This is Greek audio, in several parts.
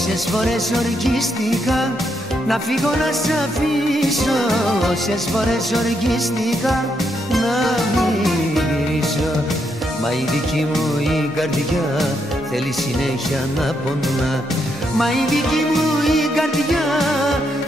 Όσες φορές ορκίστηκα να φύγω να σ' αφήσω. Όσες φορές ορκίστηκα να μυρίσω Μα η δική μου η καρδιά θέλει συνέχεια να πονά. Μα η δική μου η καρδιά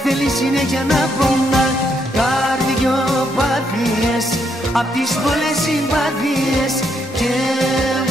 θέλει συνέχεια να πονά. Καρδιοπάθειες απ' τις πολλές συμπάθειες και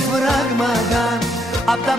φράγματα. Απ' τα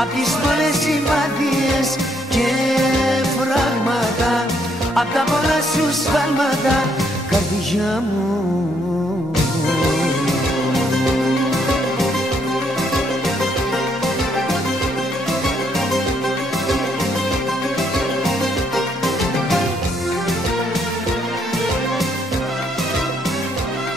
απ' τις πολλές συμπάθειες και φράγματα απ' τα πολλά σου σφάλματα καρδιά μου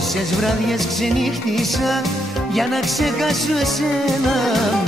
Πόσες βραδιές ξενύχτησα για να ξεχάσω εσένα.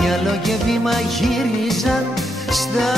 Μυαλό και βήμα γύριζα στα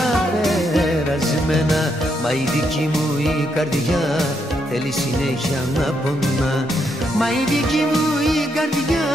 περασμένα. Μα η δική μου η καρδιά θέλει συνέχεια να πονά. Μα η δική μου η καρδιά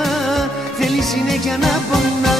θέλει συνέχεια να πονά.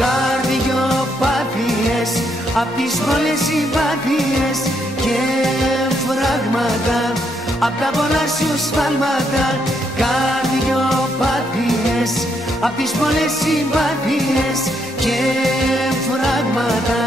Καρδιοπάθειες απ' τις πολλές συμπάθειες και φράγματα απ' τα πολλά σου σφάλματα καρδιοπάθειες απ' τις πολλές συμπάθειες και φράγματα.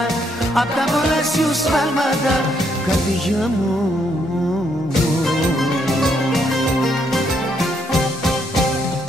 Απ' τα πολλά σου σφάλματα καρδιά μου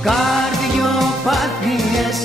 Καρδιοπάθειες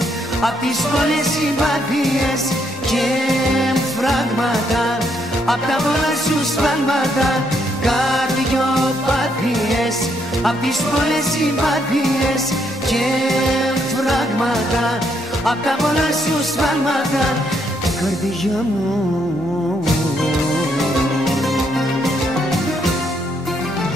απ' τις πολλές συμπάθειες και φράγματα. Απ' τα πολλά σου σφάλματα καρδιοπάθειες απ' τις πολλές συμπάθειες και φράγματα απ' τα πολλά σου σφάλματα καρδιά μου